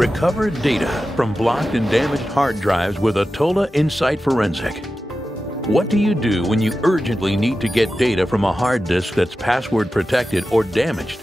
Recover data from blocked and damaged hard drives with Atola Insight Forensic. What do you do when you urgently need to get data from a hard disk that's password protected or damaged?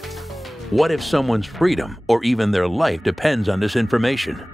What if someone's freedom or even their life depends on this information?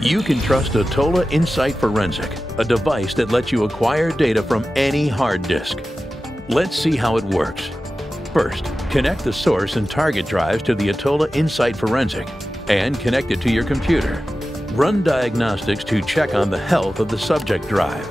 You can trust Atola Insight Forensic, a device that lets you acquire data from any hard disk. Let's see how it works. First, connect the source and target drives to the Atola Insight Forensic and connect it to your computer. Run diagnostics to check on the health of the subject drive.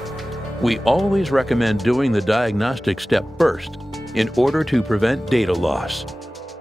We always recommend doing the diagnostic step first in order to prevent data loss.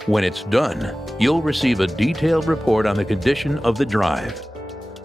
When it's done, you'll receive a detailed report on the condition of the drive.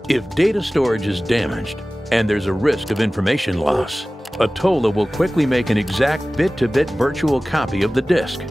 If data storage is damaged and there's a risk of information loss, Atola will quickly make an exact bit-to-bit virtual copy of the disk.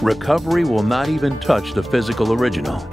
Recovery will not even touch the physical original.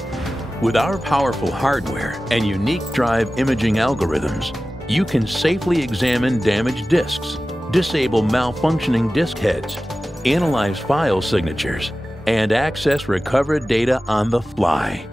With our powerful hardware and unique drive imaging algorithms, you can safely examine damaged disks, disable malfunctioning disk heads, analyze file signatures, and access recovered data on the fly.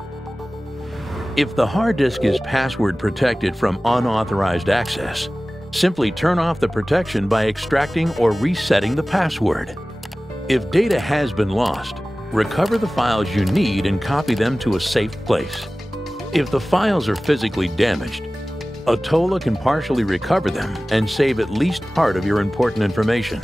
If the hard disk is password protected from unauthorized access, simply turn off the protection by extracting or resetting the password. If data has been lost, recover the files you need and copy them to a safe place. If the files are physically damaged, Atola can partially recover them and save at least part of your important information.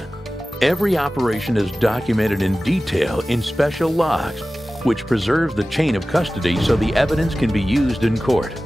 Every operation is documented in detail in special logs, which preserves the chain of custody so the evidence can be used in court.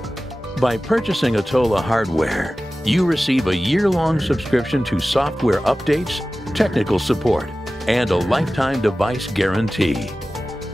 By purchasing Atola hardware, you receive a year-long subscription to software updates, technical support, and a lifetime device guarantee.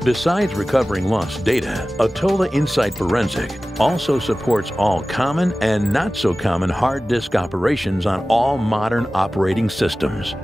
Besides recovering lost data, Atola Insight Forensic also supports all common and not so common hard disk operations on all modern operating systems.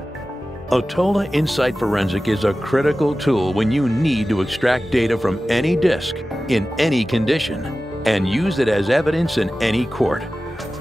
Atola Insight Forensic is a critical tool when you need to extract data from any disk, in any condition, and use it as evidence in any court.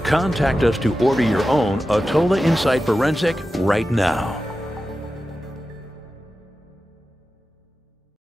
Contact us to order your own Atola Insight Forensic right now.